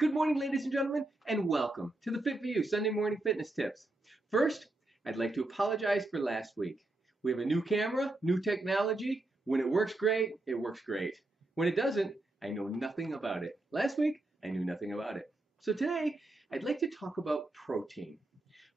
Good morning, ladies and gentlemen, and welcome to the Fit for You Sunday Morning Fitness Tips. First, I'd like to apologize for last week. We have a new camera, new technology. When it works great, it works great. When it doesn't, I know nothing about it. Last week, I knew nothing about it. So today, I'd like to talk about protein.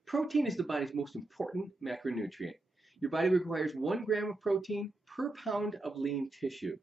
Protein is the body's most important macronutrient. Your body requires one gram of protein per pound of lean tissue.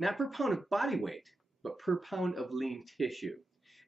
Not per pound of body weight, but per pound of lean tissue.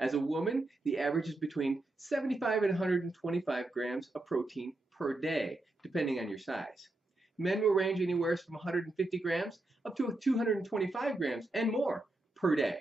As a woman, the average is between 75 and 125 grams of protein per day, depending on your size. Men will range anywhere from 150 grams up to 225 grams and more per day.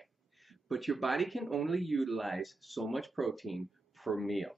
But your body can only utilize so much protein per meal.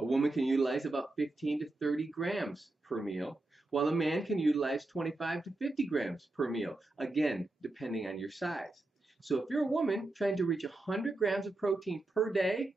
A woman can utilize about 15 to 30 grams per meal, while a man can utilize 25 to 50 grams per meal, again, depending on your size. So if you're a woman trying to reach 100 grams of protein per day,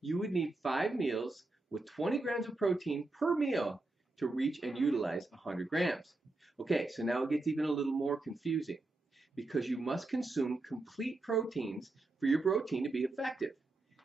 you would need five meals with 20 grams of protein per meal to reach and utilize 100 grams. Okay, so now it gets even a little more confusing because you must consume complete proteins for your protein to be effective,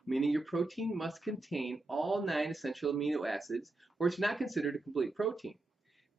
meaning your protein must contain all nine essential amino acids or it's not considered a complete protein.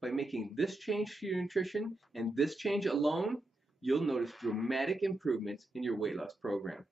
By making this change to your nutrition and this change alone, you'll notice dramatic improvements in your weight loss program.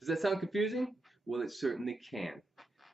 Does that sound confusing? Well, it certainly can.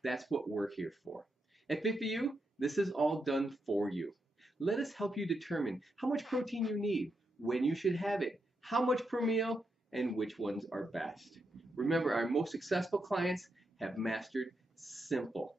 That's what we're here for. At Fit4U, this is all done for you. Let us help you determine how much protein you need, when you should have it, how much per meal, and which ones are best. Remember, our most successful clients have mastered simple.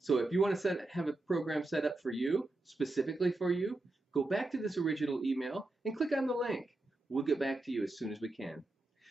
So if you want to set, have a program set up for you, specifically for you, go back to this original email and click on the link. We'll get back to you as soon as we can.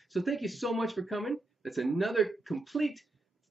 So thank you so much for coming. That's another complete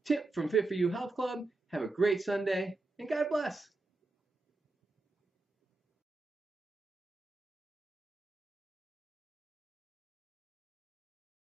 tip from Fit for You Health Club. Have a great Sunday, and God bless.